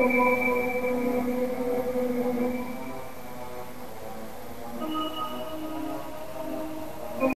Senhor.